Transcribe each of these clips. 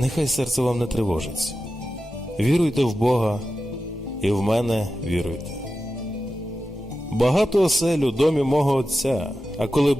нехай серце вам не тривожиться. Віруйте в Бога і в мене віруйте. Багато осель у домі мого Отця, а коли б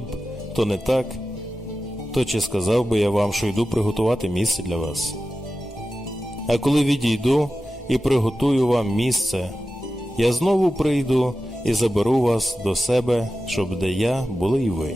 то не так, то чи сказав би я вам, що йду приготувати місце для вас. А коли відійду і приготую вам місце, я знову прийду і заберу вас до себе, щоб де я були і ви.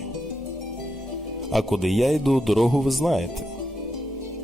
А куди я йду, дорогу ви знаєте.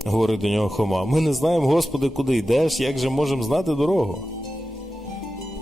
Говорить до нього Хома, ми не знаємо, Господи, куди йдеш, як же можемо знати дорогу?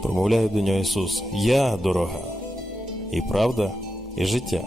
Промовляє до нього Ісус: Я дорога, і правда, і життя.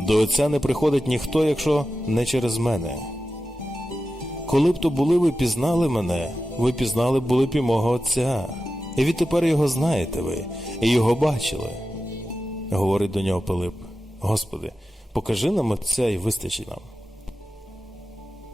До Отця не приходить ніхто, якщо не через мене. Коли б то були ви пізнали мене, ви пізнали були б і мого Отця, і відтепер його знаєте ви, і його бачили. Говорить до нього Пилип: Господи, покажи нам Отця і вистачить нам.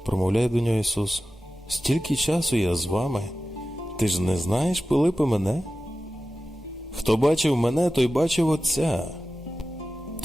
Промовляє до нього Ісус: Стільки часу я з вами. Ти ж не знаєш, Пилипе, мене? Хто бачив мене, той бачив Отця.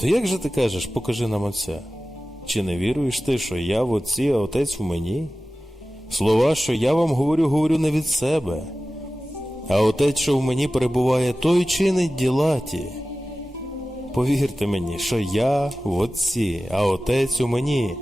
То як же ти кажеш, покажи нам Отця? Чи не віруєш ти, що я в Отці, а Отець в мені? Слова, що я вам говорю, говорю не від себе, а Отець, що в мені перебуває, той чинить діла ті. Повірте мені, що я в Отці, а Отець у мені.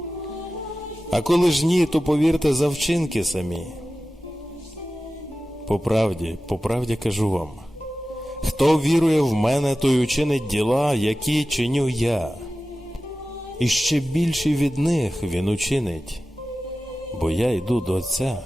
А коли ж ні, то повірте за вчинки самі. По правді, по правді кажу вам, хто вірує в мене, той учинить діла, які чиню я, і ще більші від них він учинить, бо я йду до Отця.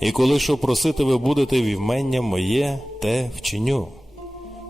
І коли що просити ви будете в імення моє, те вчиню,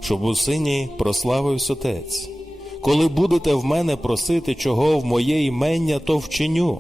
щоб у сині прославився Отець. Коли будете в мене просити чого в моє імення, то вчиню.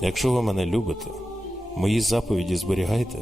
Якщо ви мене любите, мої заповіді зберігайте.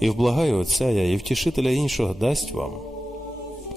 І вблагаю Отця я і втішителя іншого дасть вам,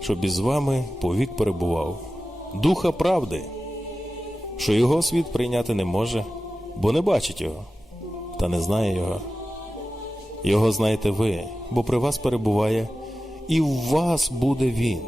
щоб із вами повік перебував, духа правди, що його світ прийняти не може, бо не бачить його, та не знає його. Його знаєте ви, бо при вас перебуває, і в вас буде він.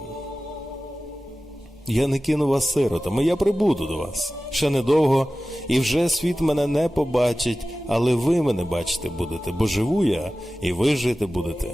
Я не кину вас сиротами, я прибуду до вас ще недовго, і вже світ мене не побачить, але ви мене бачити будете, бо живу я, і ви жити будете.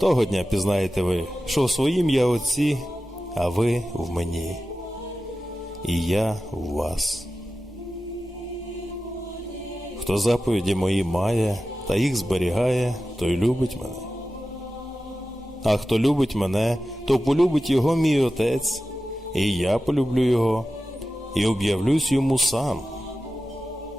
Того дня пізнаєте ви, що в своїм я отці, а ви в мені, і я в вас. Хто заповіді мої має та їх зберігає, той любить мене. А хто любить мене, то полюбить його мій отець, і я полюблю його, і об'явлюсь йому сам.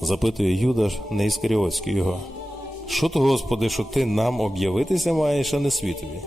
Запитує Юдаш не Іскаріотський його. Що то, Господи, що ти нам об'явитися маєш, а не світові?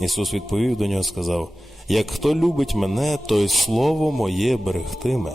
Ісус відповів до нього сказав: Як хто любить мене, той слово моє берегтиме.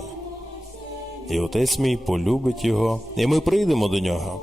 І отець мій полюбить його, і ми прийдемо до нього,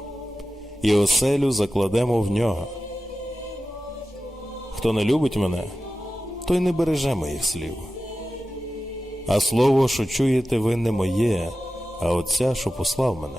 і оселю закладемо в нього. Хто не любить мене, той не береже моїх слів. А слово, що чуєте ви, не моє, а Отця, що послав мене.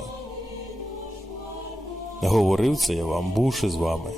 Говорив це я вам, бувши з вами.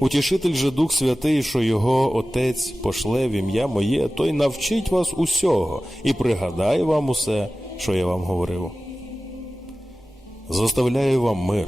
Утішитель же Дух Святий, що його Отець пошле в ім'я моє, той навчить вас усього і пригадає вам усе, що я вам говорив. Заставляю вам мир.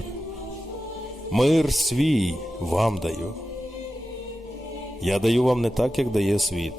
Мир свій вам даю. Я даю вам не так, як дає світ.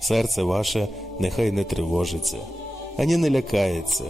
Серце ваше нехай не тривожиться, ані не лякається.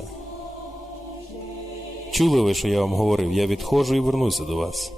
Чули ви, що я вам говорив, я відходжу і вернуся до вас.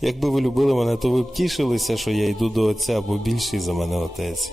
Якби ви любили мене, то ви б тішилися, що я йду до Отця, бо більший за мене отець.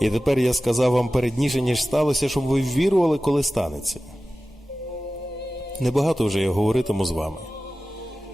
І тепер я сказав вам передніше, ніж сталося, щоб ви вірували, коли станеться. Небагато вже я говоритиму з вами.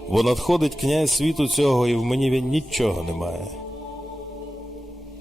Бо надходить князь світу цього, і в мені він нічого немає.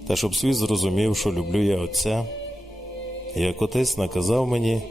Та щоб світ зрозумів, що люблю я Отця, як отець наказав мені,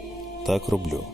так роблю.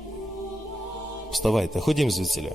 Вставайте, ходім звідсіля.